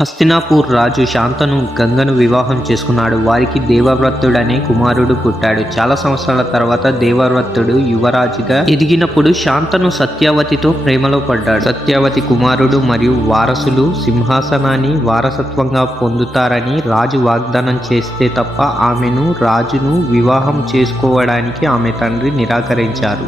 హస్తినాపూర్ రాజు శాంతను గంగను వివాహం చేసుకున్నాడు. వారికి దేవవ్రతుడనే కుమారుడు పుట్టాడు. చాలా సంవత్సరాల తర్వాత దేవవ్రతుడు యువరాజుగా ఎదిగినప్పుడు శాంతను సత్యావతితో ప్రేమలో పడ్డాడు. సత్యావతి కుమారుడు మరియు వారసులు సింహాసనాన్ని వారసత్వంగా పొందుతారని రాజు వాగ్దానం చేస్తే తప్ప ఆమెను రాజును వివాహం చేసుకోవడానికి ఆమె తండ్రి నిరాకరించారు.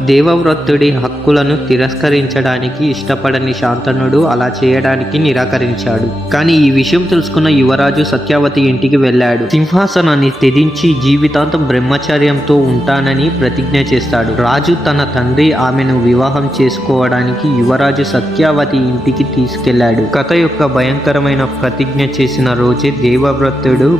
దేవవ్రతుడి హక్కులను తిరస్కరించడానికి ఇష్టపడని శాంతనుడు అలా చేయడానికి నిరాకరించాడు. కానీ ఈ విషయం తెలుసుకున్న యువరాజు సత్యావతి ఇంటికి వెళ్ళాడు. సింహాసనాన్ని త్యజించి జీవితాంతం బ్రహ్మచర్యంతో ఉంటానని ప్రతిజ్ఞ చేస్తాడు. రాజు తన తండ్రి ఆమెను వివాహం చేసుకోవడానికి యువరాజు సత్యావతి ఇంటికి తీసుకెళ్ళాడు కథ యొక్క భయంకరమైన ప్రతిజ్ఞ చేసిన రోజే దేవవ్రతుడు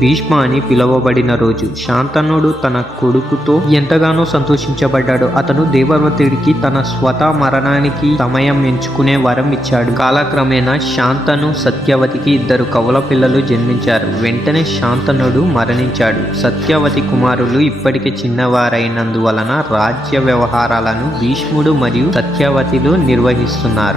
భీష్మ అని పిలువబడిన రోజు. శాంతనుడు తన కొడుకుతో ఎంతగానో సంతోషించబడ్డాడు. అతను దేవవ్రతుడికి తన స్వత మరణానికి సమయం ఎంచుకునే వరం ఇచ్చాడు. కాలక్రమేణా శాంతను సత్యవతికి ఇద్దరు కవుల పిల్లలు జన్మించారు. వెంటనే శాంతనుడు మరణించాడు. సత్యవతి కుమారులు ఇప్పటికే చిన్నవారైనందువలన రాజ్య వ్యవహారాలను భీష్ముడు మరియు సత్యవతిలు నిర్వహిస్తున్నారు.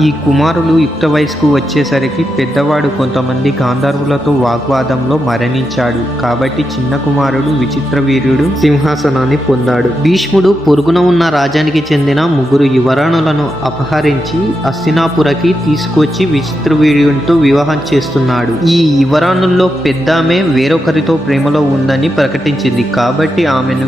ఈ కుమారులు యుక్త వయసుకు వచ్చేసరికి పెద్దవాడు కొంతమంది గాంధర్వులతో వాగ్వాదంలో మరణించాడు. కాబట్టి చిన్న కుమారుడు విచిత్ర వీరుడు సింహాసనాన్ని పొందాడు. భీష్ముడు పొరుగున ఉన్న రాజ్యానికి చెందిన ముగ్గురు యువరాణులను అపహరించి అస్తినాపురకి తీసుకొచ్చి విచిత్ర వీరుడితో వివాహం చేస్తున్నాడు ఈ యువరాణుల్లో పెద్ద ఆమె వేరొకరితో ప్రేమలో ఉందని ప్రకటించింది. కాబట్టి ఆమెను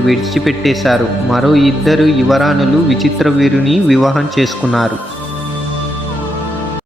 విడిచిపెట్టేశారు. మరో ఇద్దరు యువరాణులు విచిత్ర వీరుని వివాహం చేసుకున్నారు.